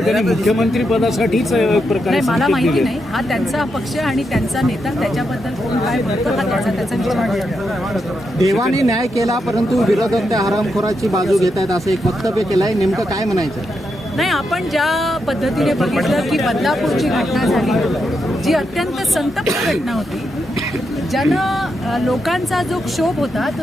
त्यांनी मुख्यमंत्री पदासाठीच प्रकारे नाही मला माहिती. नाही. हा त्यांचा पक्ष आणि त्यांचा नेता त्याच्याबद्दल कोण काय बोलतो हा त्याचा त्याचा विचार देवाने न्याय केला परंतु विरोधक त्या हरामखोराची बाजू घेत आहेत असं एक वक्तव्य केलंय. नेमकं काय म्हणायचं? नाही आपण ज्या पद्धतीने बघितलं की बदलापूरची घटना झाली जी अत्यंत संतप्त घटना होती ज्यानं लोकांचा जो क्षोभ होता तो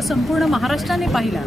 संपूर्ण महाराष्ट्राने पाहिला.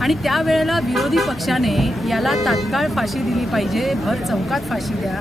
आणि त्यावेळेला विरोधी पक्षाने याला तात्काळ फाशी दिली पाहिजे भर चौकात फाशी द्या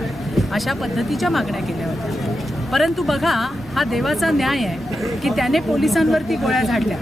अशा पद्धतीच्या मागण्या केल्या होत्या. परंतु बघा हा देवाचा न्याय आहे की त्याने पोलिसांवरती गोळ्या झाडल्या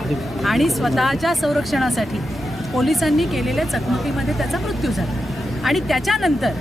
आणि स्वतःच्या संरक्षणासाठी पोलिसांनी केलेल्या चकमकीमध्ये त्याचा मृत्यू झाला. आणि त्याच्यानंतर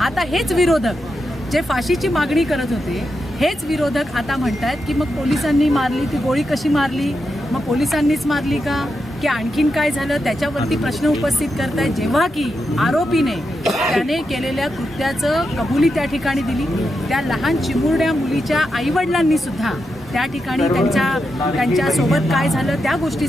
आता हेच विरोधक जे फाशीची मागणी करत होते हेच विरोधक आता म्हणतायत की मग पोलिसांनी मारली ती गोळी कशी मारली? मग पोलिसांनीच मारली का? की आणखीन काय झालं? त्याच्यावरती प्रश्न उपस्थित करतायत. जेव्हा की आरोपीने त्याने केलेल्या कृत्याचं कबुली त्या ठिकाणी दिली. त्या लहान चिमुरड्या मुलीच्या आईवडिलांनी सुद्धा त्या ठिकाणी त्यांच्या त्यांच्यासोबत काय झालं त्या गोष्टी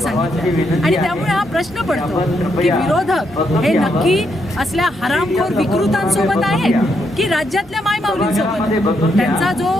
सांगितल्या. आणि त्यामुळे हा प्रश्न पडतो की विरोधक हे नक्की असल्या हरामखोर विकृतांसोबत आहेत की राज्यातल्या मायमाऊलींसोबत आहेत? त्यांचा जो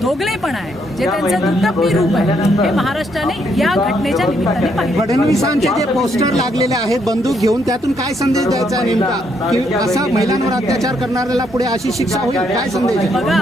दोगलेपणा आहे जे त्यांचं दुटप्पी रूप आहे हे महाराष्ट्राने या घटनेच्या निमित्ताने पाहिलं फडणवीसांचे जे पोस्टर लागलेले आहेत बंदूक घेऊन त्यातून काय संदेश द्यायचा नेमका की असा महिलांवर अत्याचार करणाऱ्याला पुढे अशी शिक्षा होईल काय संदेश? बघा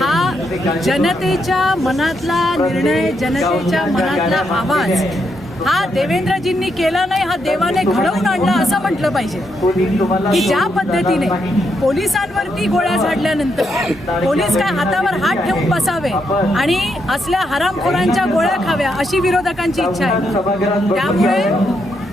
हा जनतेच्या मनातला निर्णय जनतेच्या मनातला आवाज हा देवेंद्रजींनी केला नाही हा देवाने घडवून आणला असं म्हटलं पाहिजे. की ज्या पद्धतीने पोलिसांवरती गोळ्या झाडल्यानंतर पोलीस काय हातावर हात ठेवून बसावे आणि असल्या हरामखोरांच्या गोळ्या खाव्या अशी विरोधकांची इच्छा आहे. त्यामुळे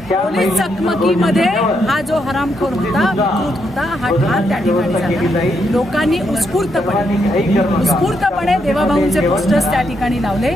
पोलीस चकमकीमध्ये हा जो हरामखोर होता विकृत होता हा ठार त्या ठिकाणी झाला. लोकांनी उत्स्फूर्तपणे उत्स्फूर्तपणे देवाभाऊंचे पोस्टर्स त्या ठिकाणी लावले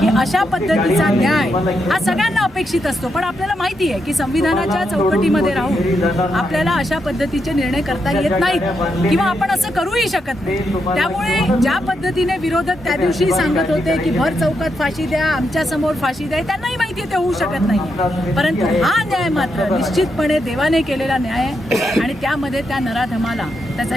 की अशा पद्धतीचा न्याय हा सगळ्यांना अपेक्षित असतो. पण आपल्याला माहिती आहे की संविधानाच्या चौकटीमध्ये राहून आपल्याला अशा पद्धतीचे निर्णय करता येत नाहीत किंवा आपण असं करूही शकत नाही. त्यामुळे ज्या पद्धतीने विरोधक त्या दिवशी सांगत होते की भर चौकात फाशी द्या आमच्यासमोर फाशी द्या त्यांनाही माहिती ते होऊ शकत नाही परंतु हा न्याय मात्र. निश्चितपणे देवाने केलेला न्याय आहे आणि त्यामध्ये त्या नराधमाला त्याचा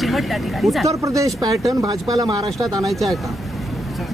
शेवट त्या ठिकाणी उत्तर प्रदेश पॅटर्न भाजपाला महाराष्ट्रात आणायचं आहे का?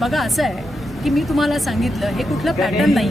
बघा असं आहे की मी तुम्हाला सांगितलं हे कुठलं पॅटर्न नाही.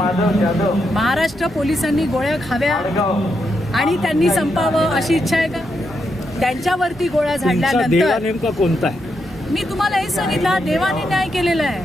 महाराष्ट्र पोलिसांनी गोळ्या खाव्या आणि त्यांनी संपावं अशी इच्छा आहे का? त्यांच्यावरती गोळ्या झाडल्यानंतर नेमका कोणता आहे? मी तुम्हाला हे सांगितलं हा देवाने न्याय केलेला आहे.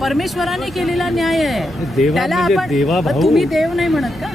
परमेश्वराने केलेला न्याय आहे. त्याला म्हणजे आपण देवा पण भाऊ. तुम्ही देव नाही म्हणत का?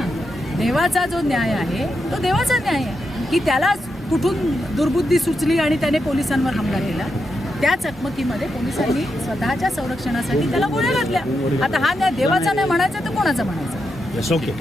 देवाचा जो न्याय आहे तो देवाचा न्याय आहे. की त्याला कुठून दुर्बुद्धी सुचली आणि त्याने पोलिसांवर हमला केला त्या चकमकीमध्ये पोलिसांनी स्वतःच्या संरक्षणासाठी त्याला गोळ्या घातल्या. आता हा न्याय देवाचा नाही म्हणायचा तर कोणाचा म्हणायचा? ओके